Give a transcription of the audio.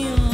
you